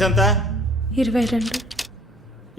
వయసు ఎంత? ఇరవై రెండు.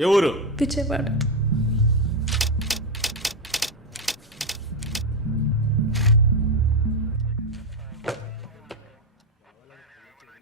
ఏ ఊరు? Vijayawada.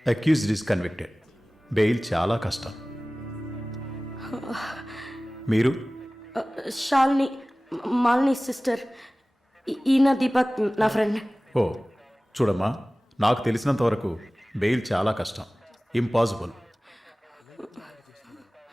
Accused is convicted bail చాలా కష్టం. మీరు? షాల్ని మాలిని సిస్టర్. ఈ- ఈయన దీపక్ నా ఫ్రెండ్. ఓ చూడమ్మా నాకు తెలిసినంత వరకు బెయిల్ చాలా కష్టం. ఇంపాసిబుల్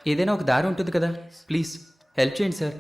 ఏదైనా ఒక దారి ఉంటుంది కదా? ప్లీజ్ హెల్ప్ చేయండి సార్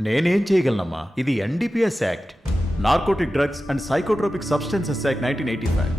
నేనేం చేయగలనమ్మా? ఇది NDPS act narcotic drugs and psychotropic substances act nineteen eighty five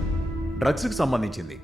డ్రగ్స్కి సంబంధించింది.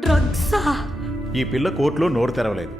డ్రగ్సా ఈ పిల్ల కోర్టులో నోరు తెరవలేదు.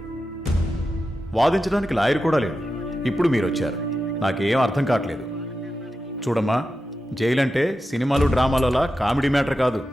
వాదించడానికి లాయర్ కూడా లేడు. ఇప్పుడు మీరు వచ్చారు నాకేం అర్థం కావట్లేదు. చూడమ్మా జైలు అంటే సినిమాలు డ్రామాలలా కామెడీ మ్యాటర్ కాదు.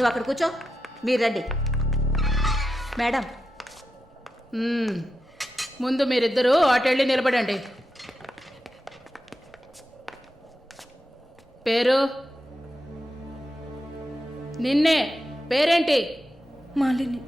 నువ్వు అక్కడ కూర్చో. మీరు రండి. మేడం. మ్మ్. ముందు మీరిద్దరూ అటెళ్ళి నిలబడండి. పేరు? నిన్నే. పేరేంటి? మాలిని.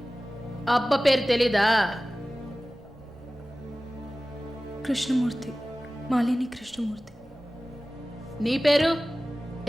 అబ్బ పేరు తెలీదా? కృష్ణమూర్తి. మాలిని కృష్ణమూర్తి. నీ పేరు?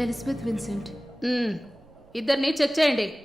Elizabeth Vincent. మ్మ్. ఇద్దరిని చెక్ చేయండి.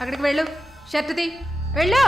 అక్కడికి వెళ్ళు. షర్ట్ది వెళ్ళు.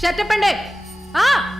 షర్ట్ చెప్పండి. ఆ!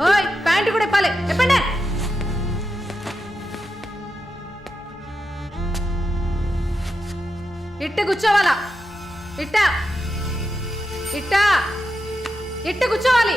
ఓయ్ ప్యాంటు కూడా ఇప్పాలి. చెప్పండి. ఇట్ట కూర్చోవాలా? ఇట్ట? ఇట్ట. ఇట్ట కూర్చోవాలి.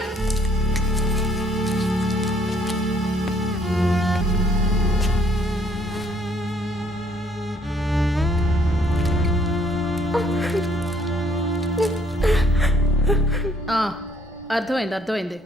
అర్థమైంది అర్థమైంది.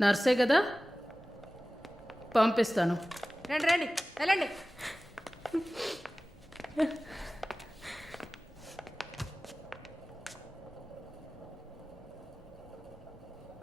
నర్సే కదా? పంపిస్తాను. రండి రండి వెళ్ళండి.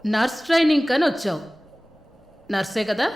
నర్స్ ట్రైనింగ్ అని వచ్చావు. నర్సే కదా?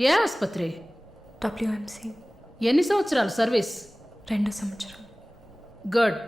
ఏ ఆసుపత్రి? డబ్ల్యూఎంసి ఎన్ని సంవత్సరాలు సర్వీస్? రెండు సంవత్సరం గుడ్.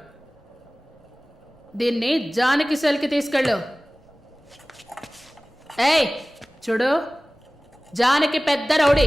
దీన్ని జానకి సెల్కి తీసుకెళ్ళు. ఏయ్ చూడు. జానకి పెద్ద రౌడీ.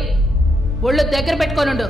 ఒళ్ళు దగ్గర పెట్టుకోనుండు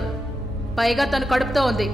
పైగా తను కడుపుతో ఉంది.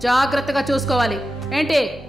జాగ్రత్తగా చూసుకోవాలి. ఏంటి?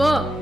పో.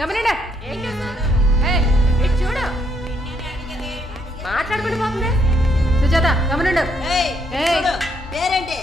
గమనండి? చూడు. మాట్లాడుకుంటూ పోతుంది. సుజాత గమనండు. పేరేంటి?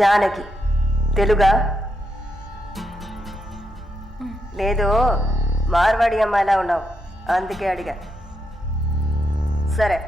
జానకి. తెలుగా? లేదు మార్వాడి అమ్మాయిలా ఉన్నావు. అందుకే అడిగా. సరే.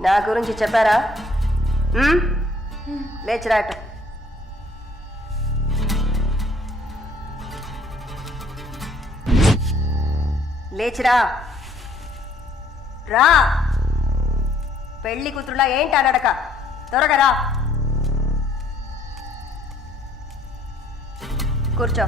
నా గురించి చెప్పారా? ఉమ్? లేచిరాట లేచిరా రా. పెళ్ళి కూతురులా ఏంటి అనడక త్వరగా రా. కూర్చో.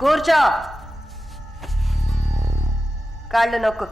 కూర్చో. కాళ్ళు నొక్కు.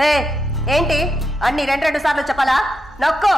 ఏ ఏంటి? అన్ని రెండు రెండు సార్లు చెప్పాలా? నొక్కు.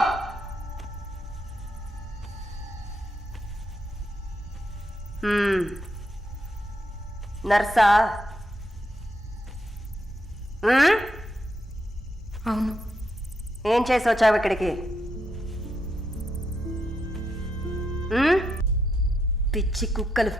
నర్సా? అవును. ఏం చేసి వచ్చావు ఇక్కడికి? పిచ్చి కుక్కలు!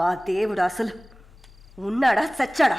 ఆ దేవుడు అసలు ఉన్నాడా చచ్చాడా?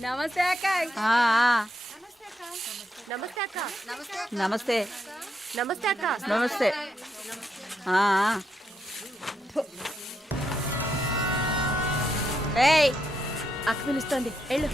నమస్తే అక్క. ఆ, ఆ. నమస్తే అక్క. నమస్తే. ఏయ్ అక్క పిలుస్తుంది వెళ్ళు.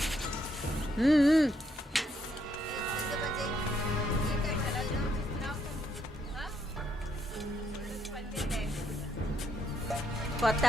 కొత్త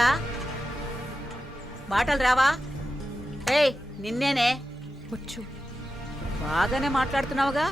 మాటలు రావా? ఏయ్ నిన్నేనే. వచ్చు బాగానే మాట్లాడుతున్నావుగా.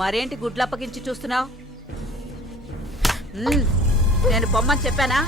మరేంటి గుడ్లప్పగించి చూస్తున్నావు? నేను బొమ్మని చెప్పానా?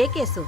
ఏ కేసు?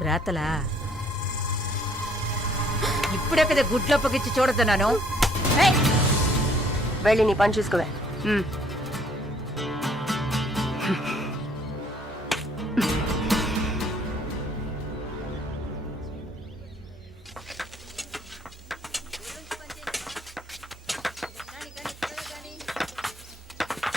బ్రాతలా? ఇప్పుడే కదా గుడ్లప్పగించి చూడతున్నాను ఏయ్, వెళ్ళి నీ పని చూసుకోవే.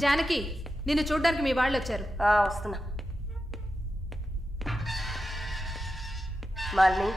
జానకి నిన్ను చూడ్డానికి మీ వాళ్ళు వచ్చారు ఆ, వస్తున్నా. మాలిని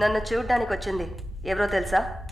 నన్ను చూడ్డానికి వచ్చింది ఎవరో తెలుసా?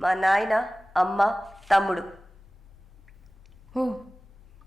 మా నాయన అమ్మ తమ్ముడు. ఓ.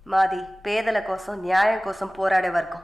మాది పేదల కోసం న్యాయం కోసం పోరాడే వర్గం.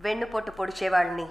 వెన్నుపొట్టు పొడిచేవాళ్ళని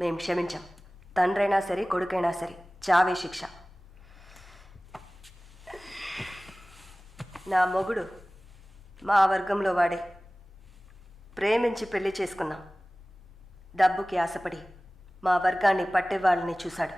మేం క్షమించాం. తండ్రైనా సరే కొడుకైనా సరే చావే శిక్ష. నా మొగుడు మా వర్గంలో వాడే. ప్రేమించి పెళ్ళి చేసుకున్నాం. డబ్బుకి ఆశపడి మా వర్గాన్ని పట్టేవాళ్ళని చూశాడు.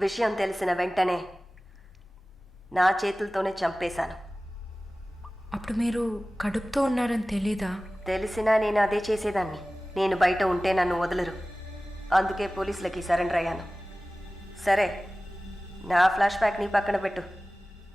విషయం తెలిసిన వెంటనే నా చేతులతోనే చంపేశాను. అప్పుడు మీరు కడుపుతో ఉన్నారని తెలీదా? తెలిసినా నేను అదే చేసేదాన్ని. నేను బయట ఉంటే నన్ను వదలరు. అందుకే పోలీసులకి సరెండర్ అయ్యాను. సరే నా ఫ్లాష్ బ్యాక్ నీ పక్కన పెట్టు.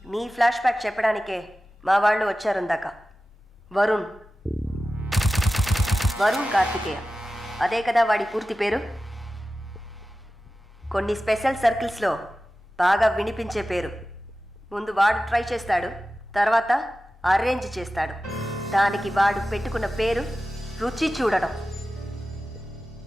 నీ ఫ్లాష్ బ్యాక్ చెప్పడానికే మా వాళ్ళు వచ్చారు ఇందాక. వరుణ్. వరుణ్ కార్తికేయ. అదే కదా వాడి పూర్తి పేరు? కొన్ని స్పెషల్ సర్కిల్స్లో బాగా వినిపించే పేరు. ముందు వాడు ట్రై చేస్తాడు తర్వాత అరేంజ్ చేస్తాడు. దానికి వాడు పెట్టుకున్న పేరు రుచి చూడడం.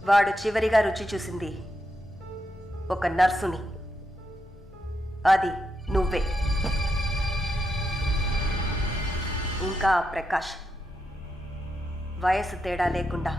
వాడు చివరిగా రుచి చూసింది ఒక నర్సుని. అది నువ్వే. ఇంకా ప్రకాష్. వయసు తేడా లేకుండా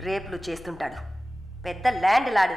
రేపులు చేస్తుంటాడు. పెద్ద ల్యాండ్ లాడు.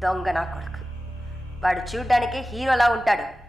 దొంగ నా కొడుకు. వాడు చూడ్డానికి హీరోలా ఉంటాడు.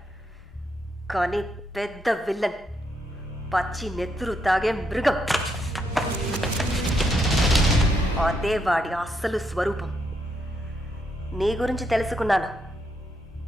కానీ పెద్ద విల్లన్. పచ్చి నెత్తురు తాగే మృగం. అదే వాడి అస్సలు స్వరూపం. నీ గురించి తెలుసుకున్నాను.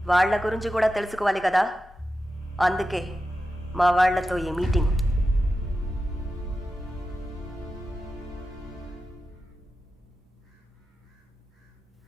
వాళ్ళ గురించి కూడా తెలుసుకోవాలి కదా? అందుకే మా వాళ్ళతో ఈ మీటింగ్.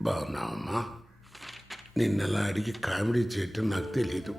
బాగున్నావమ్మా. నిన్నలా అడిగి కామెడీ చేయటం నాకు తెలియదు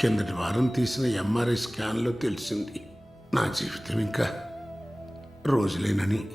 కిందటి వారం తీసిన ఎంఆర్ఐ స్కాన్లో తెలిసింది. నా జీవితం ఇంకా రోజులేనని.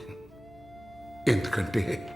ఎందుకంటే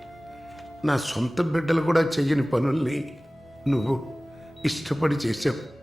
నా సొంత బిడ్డలు కూడా చెయ్యని పనుల్ని నువ్వు ఇష్టపడి చేసావు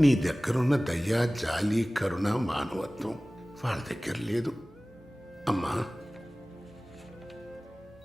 నీ దగ్గరున్న దయ జాలి కరుణ మానవత్వం వాళ్ళ దగ్గర లేదు. అమ్మా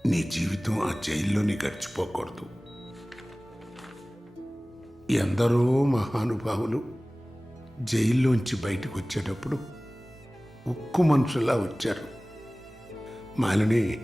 నీ జీవితం ఆ జైల్లోనే గడిచిపోకూడదు. ఎందరో మహానుభావులు జైల్లోంచి బయటకు వచ్చేటప్పుడు ఉక్కు మనుషులా వచ్చారు. మాలిని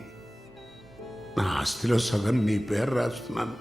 నా ఆస్తిలో సగం నీ పేరు రాస్తున్నాను.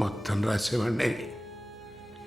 మొత్తం రాసేవాడినే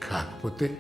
కాకపోతే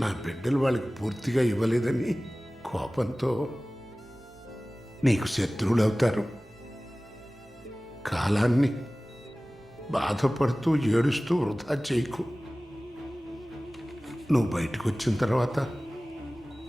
నా బిడ్డలు వాళ్ళకి పూర్తిగా ఇవ్వలేదని కోపంతో నీకు శత్రువులు అవుతారు కాలాన్ని బాధపడుతూ ఏడుస్తూ వృధా చేయకు. నువ్వు బయటకు వచ్చిన తర్వాత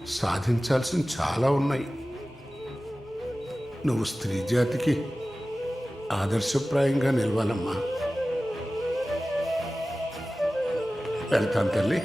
సాధించాల్సిన చాలా ఉన్నాయి. నువ్వు స్త్రీ జాతికి ఆదర్శప్రాయంగా నిలవాలమ్మా. వెళ్తాను తల్లి.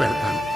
వెళ్తాను.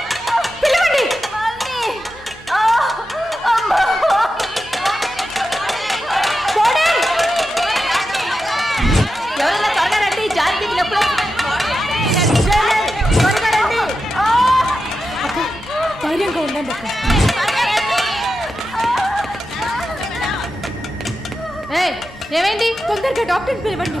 ఏయ్ ఏమైంది? తొందరగా డాక్టర్ని పిలవండి.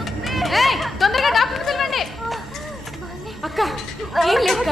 ఏయ్ తొందరగా డాక్టర్ పిలవండి. అక్క ఏం లేదు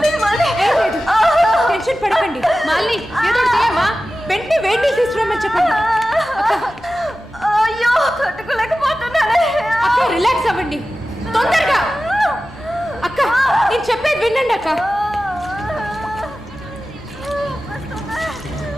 టెన్షన్ పడకండి. మళ్ళీ ఏదో చేయమ్మా. వెంటనే వేడి నీళ్ళు తీసుకురమ్మని చెప్పండి. అయ్యో తట్టుకోలేకపోతున్నానే అక్క రిలాక్స్ అవ్వండి. తొందరగా. అక్క నేను చెప్పేది వినండి అక్క.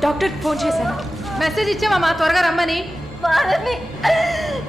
డాక్టర్ ఫోన్ చేశాను. మెసేజ్ ఇచ్చామమ్మా త్వరగా రమ్మని?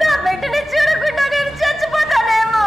నా బిడ్డని చూడకుండా నేను చచ్చిపోతానేమో.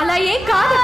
అలా ఏం కాదు.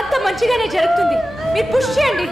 అంత మంచిగానే జరుగుతుంది. మీరు పుష్ చేయండి.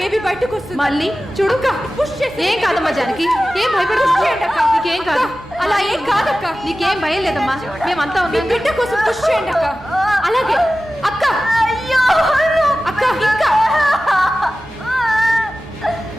బేబీ బయటకు వస్తుంది. మళ్ళీ? చూడు అక్క పుష్ చేసి ఏం కాదమ్మా జానకి? ఏం భయపడు పుష్ చేయండి అక్క. నీకేం కాదు. అలా ఏం కాదక్క. నీకేం భయం లేదమ్మా. మేమంతా ఉన్నాం. బిడ్డ కోసం పుష్ చేయండి అక్క. అలాగే. అక్క. అయ్యో అక్క ఇంకా.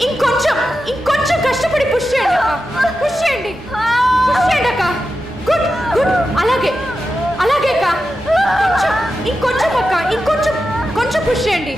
ఇంకొంచెం ఇంకొంచెం కష్టపడి పుష్ చేయండి పుష్ చేయండి. పుష్ చేయండి అక్క. గుడ్ గుడ్ అలాగే అలాగే అక్క. కొంచెం ఇంకొంచెం అక్క. ఇంకొంచెం కొంచెం పుష్ చేయండి.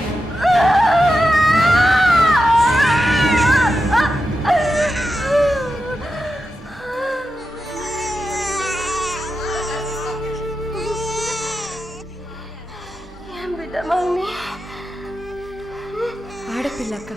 ఆడపిల్లక్క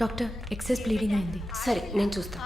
డాక్టర్ ఎక్సెస్ బ్లీడింగ్ అయింది. సరే నేను చూస్తాను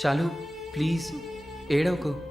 షాలు ప్లీజ్ ఏడవకు.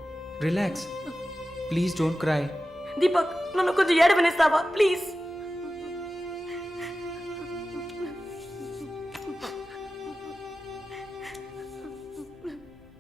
Relax. Please don't cry. Deepak నన్ను కొంచెం ఏడవనిస్తావా? ప్లీజ్.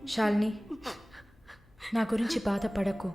శాలిని నా గురించి బాధపడకు.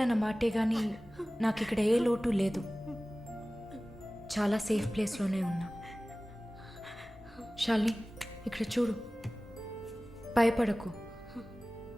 అన్న మాటే కానీ నాకు ఇక్కడ ఏ లోటు లేదు. చాలా సేఫ్ ప్లేస్లోనే ఉన్నా. శాలిని ఇక్కడ చూడు. భయపడకు.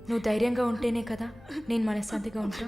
నువ్వు ధైర్యంగా ఉంటేనే కదా నేను మనశ్శాంతిగా ఉంటా.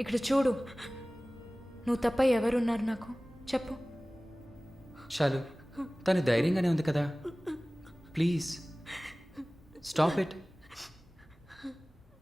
ఇక్కడ చూడు నువ్వు తప్ప ఎవరున్నారు నాకు? చెప్పు. షాలు తను ధైర్యంగానే ఉంది కదా? ప్లీజ్ స్టాప్ ఇట్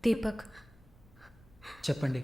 దీపక్ చెప్పండి.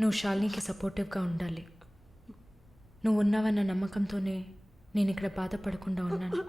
నువ్వు శాలినికి సపోర్టివ్గా ఉండాలి. నువ్వు ఉన్నావన్న నమ్మకంతోనే నేను ఇక్కడ బాధపడకుండా ఉన్నాను.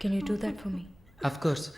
Can you do that for me course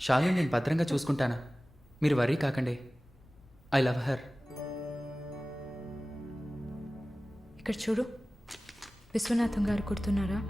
Shalu నేను భద్రంగా చూసుకుంటానా. మీరు వరీ కాకండి. ఐ లవ్ హర్ ఇక్కడ చూడు. విశ్వనాథం గారు గుర్తున్నారా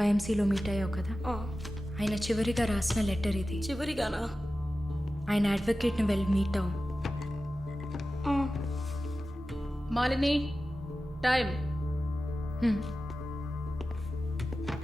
వైఎంసీలో మీట్ అయ్యావు కదా? ఆయన చివరిగా రాసిన లెటర్ ఇది. చివరిగానా? ఆయన అడ్వకేట్ని వెళ్ళి మీట్ అవ్వు. మాలిని టైం.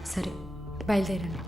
సరే బయలుదేరండి.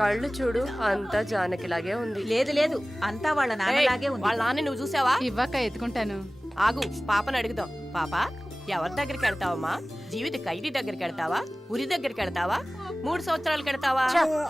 కళ్ళు చూడు అంతా జానకిలాగే ఉంది. లేదు లేదు. అంతా వాళ్ళ నాన్నలాగే ఉంది. వాళ్ళ నాన్న నువ్వు చూసావా? ఇవ్వక ఎత్తుకుంటాను. ఆగు పాపను అడుగుదాం. పాప? ఎవరి దగ్గరికి వెళ్తావమ్మా? జీవిత ఖైదీ దగ్గరికి వెళ్తావా? ఉరి దగ్గరికి వెళ్తావా? మూడు సంవత్సరాలు కడతావా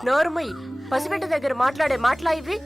నోరుమయ్యి పసిబిడ్డ దగ్గర మాట్లాడే మాటలా ఇవి?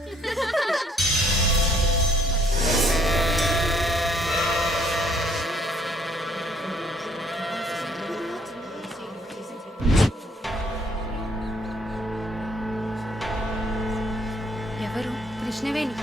ఎవరు? కృష్ణవేణి.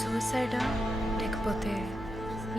సూసైడా లేకపోతే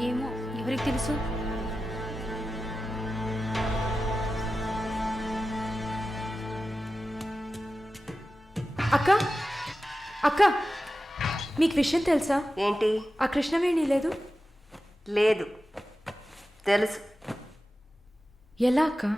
ఏమో? ఎవరికి తెలుసు? అక్క అక్క మీకు విషయం తెలుసా? ఏంటి? ఆ కృష్ణవేణి లేదు? లేదు. తెలుసు. ఎలా అక్క?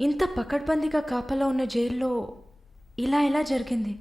ఇంత పకడ్బందీగా కాపలా ఉన్న జైల్లో ఇలా ఎలా జరిగింది?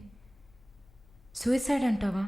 సూసైడ్ అంటావా?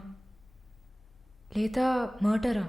లేదా మర్డరా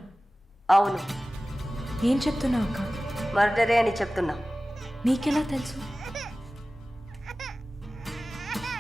అవును. ఏం చెప్తున్నావు అక్క? మర్డరే అని చెప్తున్నా. మీకెలా తెలుసు?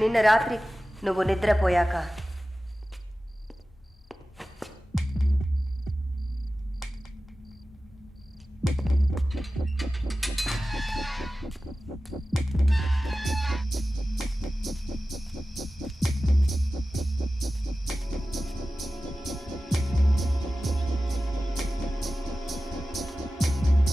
నిన్న రాత్రి నువ్వు నిద్రపోయాక.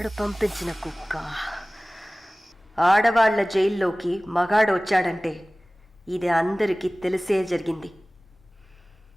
వాడు పంపించిన కుక్క. ఆడవాళ్ళ జైల్లోకి మగాడు వచ్చాడంటే ఇది అందరికీ తెలిసే జరిగింది.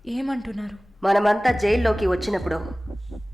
ఏమంటున్నారు? మనమంతా జైల్లోకి వచ్చినప్పుడు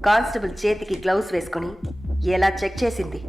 కానిస్టేబుల్ చేతికి గ్లౌస్ వేసుకొని ఎలా చెక్ చేసింది?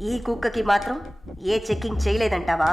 ఈ కుక్కకి మాత్రం ఏ చెక్కింగ్ చేయలేదంటావా?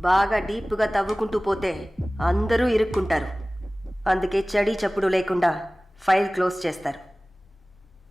బాగా డీప్గా తవ్వుకుంటూ పోతే అందరూ ఇరుక్కుంటారు. అందుకే చడి చప్పుడు లేకుండా ఫైల్ క్లోజ్ చేస్తారు.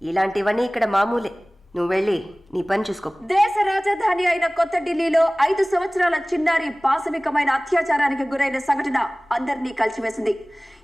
ఇలాంటివన్నీ ఇక్కడ మామూలే. నువ్వు వెళ్ళి నీ పని చూసుకో. దేశ రాజధాని అయిన కొత్త ఢిల్లీలో ఐదు సంవత్సరాల చిన్నారి పాశవికమైన అత్యాచారానికి గురైన సంఘటన అందరినీ కలిసివేసింది.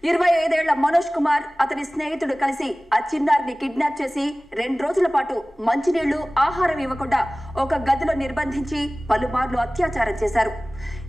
ఇరవై ఐదేళ్ళ మనోజ్ కుమార్ అతని స్నేహితుడు కలిసి ఆ చిన్నారిని కిడ్నాప్ చేసి రెండు రోజుల పాటు మంచినీళ్ళు ఆహారం ఇవ్వకుండా ఒక గదిలో నిర్బంధించి పలుమార్లు అత్యాచారం చేశారు.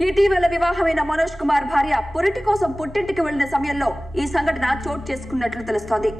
ఇటీవల వివాహమైన మనోజ్ కుమార్ భార్య పురిటి కోసం పుట్టింటికి వెళ్ళిన సమయంలో ఈ సంఘటన చోటు చేసుకున్నట్లు తెలుస్తోంది.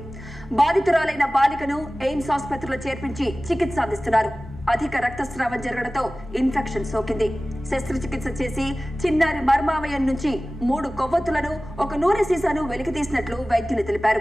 బాధితురాలైన బాలికను ఎయిమ్స్ ఆసుపత్రిలో చేర్పించి చికిత్స అందిస్తున్నారు. అధిక రక్తస్రావం జరగడంతో ఇన్ఫెక్షన్ సోకింది. శస్త్రచికిత్స చేసి చిన్నారి మర్మావయం నుంచి మూడు కొవ్వొత్తులను ఒక నూనె సీసాను వెలికితీసినట్లు వైద్యులు తెలిపారు.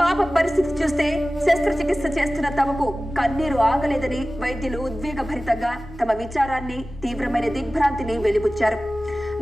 పాప పరిస్థితి చూస్తే శస్త్రచికిత్స చేస్తున్న తమకు కన్నీరు ఆగలేదని వైద్యులు ఉద్వేగభరితంగా తమ విచారాన్ని తీవ్రమైన దిగ్భ్రాంతిని వెలిబుచ్చారు.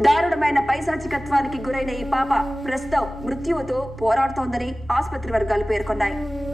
దారుణమైన పైశాచికత్వానికి గురైన ఈ పాప ప్రస్తుతం మృత్యువుతో పోరాడుతోందని ఆసుపత్రి వర్గాలు పేర్కొన్నాయి.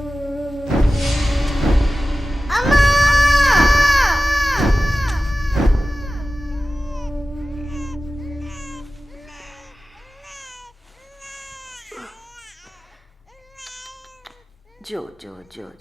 జో జో జో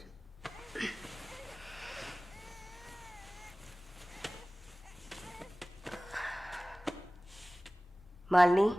మాలిని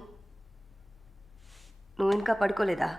నువ్వు ఇంకా పడుకోలేదా?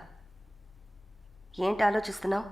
ఏంటి ఆలోచిస్తున్నావు?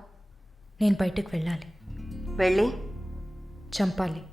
నేను బయటకు వెళ్ళాలి. వెళ్ళి? చంపాలి.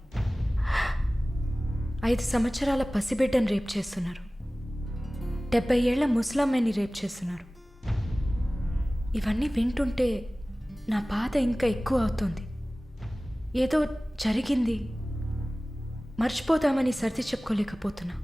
ఐదు సంవత్సరాల పసిబిడ్డను రేప్ చేస్తున్నారు. డెబ్బై ఏళ్ళ ముసలమ్మని రేప్ చేస్తున్నారు. ఇవన్నీ వింటుంటే నా బాధ ఇంకా ఎక్కువ అవుతుంది. ఏదో జరిగింది. మర్చిపోదామని సర్ది చెప్పుకోలేకపోతున్నా.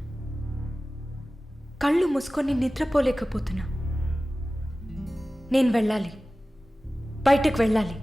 కళ్ళు మూసుకొని నిద్రపోలేకపోతున్నా. నేను వెళ్ళాలి. బయటకు వెళ్ళాలి.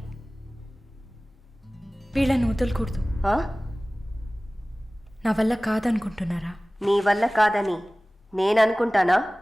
వీళ్ళని వదలకూడదు? నా వల్ల కాదనుకుంటున్నారా? నీ వల్ల కాదని నేను అనుకుంటానా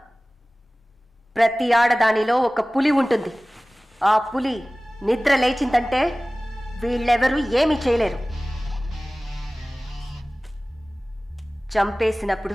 ప్రతి ఆడదానిలో ఒక పులి ఉంటుంది. ఆ పులి నిద్ర లేచిందంటే వీళ్ళెవరూ ఏమీ చేయలేరు. చంపేసినప్పుడు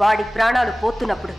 వాడి ప్రాణాలు పోతున్నప్పుడు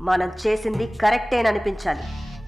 మనం చేసింది కరెక్టేననిపించాలి.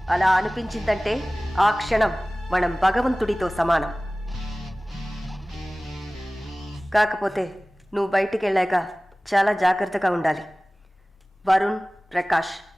అలా అనిపించిందంటే ఆ క్షణం మనం భగవంతుడితో సమానం. కాకపోతే నువ్వు బయటికి వెళ్ళాక చాలా జాగ్రత్తగా ఉండాలి. వరుణ్ ప్రకాష్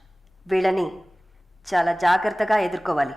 వీళ్ళని చాలా జాగ్రత్తగా ఎదుర్కోవాలి.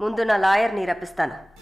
ముందు నా లాయర్ని రప్పిస్తాను.